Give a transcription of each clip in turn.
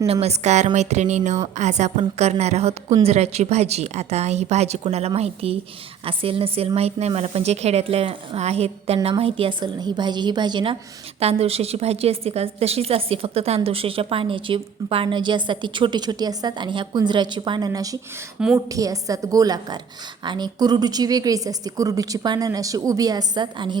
नमस्कार मैत्रिणीनं आज आपण करणार आहोत कुंजराची भाजी. आता ही भाजी कुणाला माहिती असेल नसेल माहीत नाही मला पण जे खेड्यातल्या आहेत त्यांना माहिती असेल. ही भाजी ही भाजी ना तांदूळशाची भाजी असते का? तशीच असते. फक्त तांदूळशाच्या पाण्याची पानं जी असतात ती छोटी छोटी असतात आणि ह्या कुंजराची पानं अशी मोठी असतात गोलाकार. आणि कुरडूची वेगळीच असते. कुरडूची पानं ना अशी उभी असतात आणि ही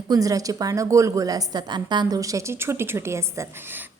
कुंजराची पानं गोल गोल असतात आणि तांदूळशाची छोटी छोटी असतात.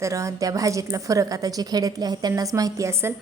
तर त्या भाजीतला फरक आता जे खेड्यातले आहे त्यांनाच माहिती असेल.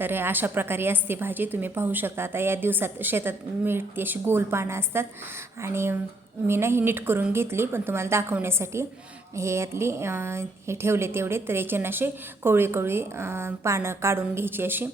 तर अशा प्रकारे असते भाजी. तुम्ही पाहू शकता आता या दिवसात शेतात मिळते अशी गोल पानं असतात. आणि मी ना ही नीट करून घेतली पण तुम्हाला दाखवण्यासाठी. हे यातली हे ठेवले तेवढे. तर याचे असे कोवळी कोवळी पानं काढून घ्यायची अशी.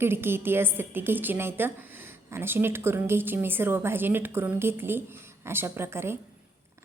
किडकी ती असते ती घ्यायची नाही तर आणि अशी नीट करून घ्यायची. मी सर्व भाजी नीट करून घेतली. अशा प्रकारे.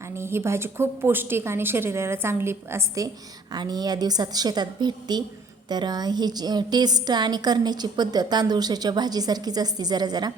आणि ही भाजी खूप पौष्टिक आणि शरीराला चांगली असते आणि या दिवसात शेतात भेटती. तर ही टेस्ट आणि करण्याची पद्धत तांदूळशाच्या भाजीसारखीच असते जरा जरा.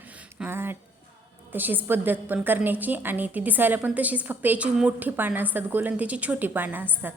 तशीच पद्धत पण करण्याची आणि ती दिसायला पण तशीच फक्त याची मोठी पानं असतात गोलन त्याची छोटी पानं असतात.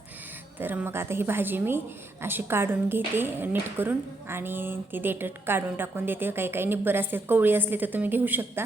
तर मग आता ही भाजी मी अशी काढून घेते नीट करून आणि ती देठ काढून टाकून देते. काही काही निब्बर असते कवळी असली तर तुम्ही घेऊ शकता.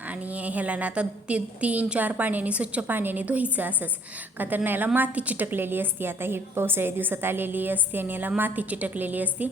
आणि ह्याला ना आता ती तीन चार पाण्याने स्वच्छ पाण्याने धुवायचं असंच. का तर ना याला माती चिटकलेली असते. आता ही पावसाळ्या दिवसात आलेली असते आणि याला माती चिटकलेली असते.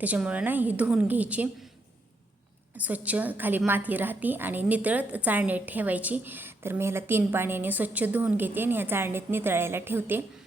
त्याच्यामुळं ना ही धुवून घ्यायची. स्वच्छ खाली माती राहते आणि नितळत चाळणीत ठेवायची. तर मी ह्याला तीन पाण्याने स्वच्छ धुवून घेते आणि या चाळणीत नितळायला ठेवते.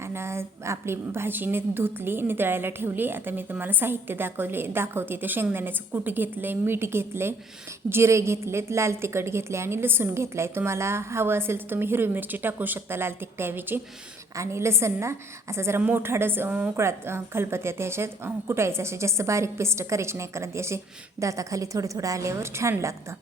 आणि आपली भाजी नि धुतली नितळायला ठेवली. आता मी तुम्हाला साहित्य दाखवले दाखवते. ते शेंगदाण्याचं कूट घेतलं आहे मीठ घेतलं आहे जिरे घेतलेत लाल तिखट घेतले आणि लसूण घेतलं आहे तुम्हाला हवं असेल तर तुम्ही हिरवी मिरची टाकू शकता लाल तिखटाऐवजी आणि लसण ना असा जरा मोठाडच उकळात अं, खलबत्त्यात ह्याच्यात कुटायचं. असे जास्त बारीक पेस्ट करायची नाही कारण ती असे दाताखाली थोडं थोडं आल्यावर छान लागतं.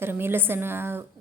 तर मी लसण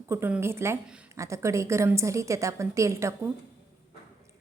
कुटून घेतलं आहे आता कढई गरम झाली त्यात आपण तेल टाकू.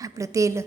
आपलं तेल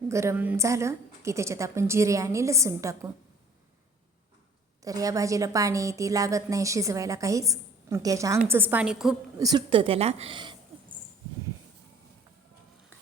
गरम झालं की त्याच्यात आपण जिरे आणि लसूण टाकू. तर या भाजीला पाणी ती लागत नाही शिजवायला काहीच. त्याच्या अंगचंच पाणी खूप सुटतं त्याला.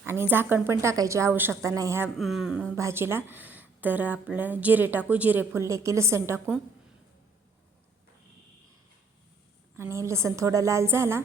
आणि झाकण पण टाकायची आवश्यकता नाही ह्या भाजीला. तर आपलं जिरे टाकू जिरे फुलले की लसण टाकू. आणि लसण थोडा लाल झाला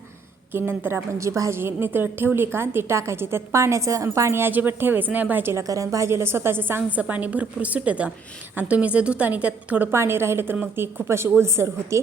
की नंतर आपण जी भाजी नितळत ठेवली का ती टाकायची. त्यात पाण्याचं पाणी अजिबात ठेवायचं नाही भाजीला कारण भाजीला स्वतःचं चांगचं पाणी भरपूर सुटतं. आणि तुम्ही जर धुतानी त्यात थोडं पाणी राहिलं तर मग ती खूप अशी ओलसर होते.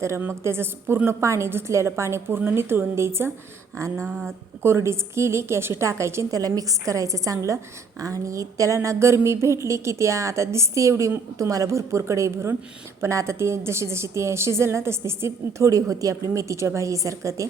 तर मग त्याचं पूर्ण पाणी धुतलेलं पाणी पूर्ण नितळून द्यायचं आणि कोरडीच केली की अशी टाकायची आणि त्याला मिक्स करायचं चांगलं. आणि त्याला ना गरमी भेटली की ती आता दिसते एवढी तुम्हाला भरपूर कढई भरून. पण आता ती जशी जशी ती शिजेल ना तशी ती थोडी होती आपली मेथीच्या भाजीसारखं ते.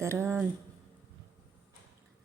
तर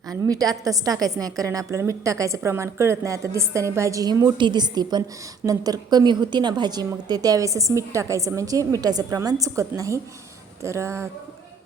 आणि मीठ आत्ताच टाकायचं नाही कारण आपल्याला मीठ टाकायचं प्रमाण कळत नाही. आता दिसताना भाजी ही मोठी दिसते पण नंतर कमी होती ना भाजी मग ते त्यावेळेसच मीठ टाकायचं. म्हणजे मिठाचं प्रमाण चुकत नाही. तर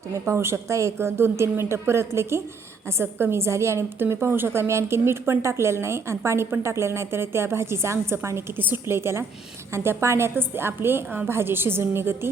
तुम्ही पाहू शकता एक दोन तीन मिनटं परतले की असं कमी झाली. आणि तुम्ही पाहू शकता मी आणखीन मीठ पण टाकलेलं नाही आणि पाणी पण टाकलेलं नाही. तर त्या भाजीचं आंगचं पाणी किती सुटलं आहे त्याला. आणि त्या पाण्यातच आपली भाजी शिजून निघती.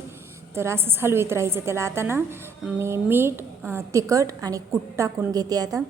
तर असंच हलवीत राहायचं त्याला. आता ना मी मीठ तिखट आणि कूट टाकून घेते आता.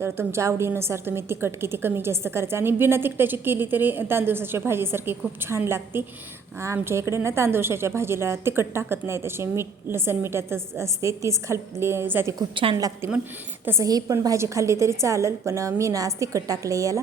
तर तुमच्या आवडीनुसार तुम्ही तिखट किती कमी जास्त करायचं. आणि बिना तिखटाची केली तरी तांदूळसाच्या भाजीसारखी खूप छान लागते. आमच्या इकडे ना तांदूळशाच्या भाजीला तिखट टाकत नाही. तसे मीठ लसण मिठातच असते तीच खाल्ली जाते. खूप छान लागते म्हणून. तसं ही पण भाजी खाल्ली तरी चालेल पण मी ना आज तिखट टाकलं याला.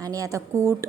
आणि आता कूट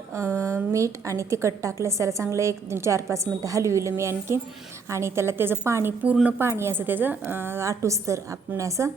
मीठ आणि तिखट टाकलं त्याला चांगलं एक चार पाच मिनटं हलविलं मी आणखी आणि त्याला त्याचं पाणी पूर्ण पाणी असं त्याचं आटूस तर आपण असं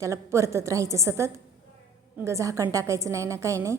त्याला परतत राहायचं सतत. ग झाकण टाकायचं नाही ना काही नाही.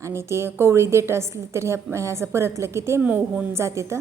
आणि ते कोवळी देठ असली तर ह्या ह्या असं परतलं की ते मऊ होऊन जाते तर.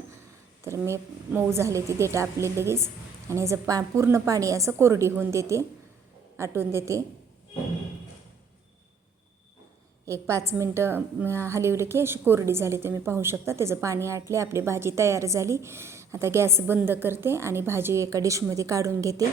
तर मी मऊ झाले ती देठं आपली लगेच. आणि ह्याचं पा पूर्ण पाणी असं कोरडी होऊन देते आटून देते. एक पाच मिनटं म- की अशी कोरडी झाली. तुम्ही पाहू शकता त्याचं पाणी आटले आपली भाजी तयार झाली. आता गॅस बंद करते आणि भाजी एका डिशमध्ये काढून घेते.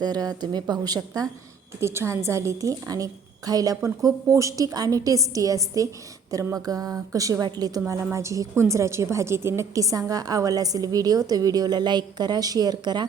तर तुम्ही पाहू शकता किती छान झाली ती. आणि खायला पण खूप पौष्टिक आणि टेस्टी असते. तर मग कशी वाटली तुम्हाला माझी ही कुंजराची भाजी ती नक्की सांगा. आवडला असेल व्हिडिओ तर व्हिडिओला लाईक करा शेअर करा.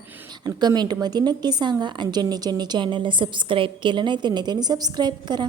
आणि कमेंटमध्ये नक्की सांगा. आणि ज्यांनी ज्यांनी चॅनलला सबस्क्राईब केलं नाही त्यांनी त्यांनी सबस्क्राईब करा.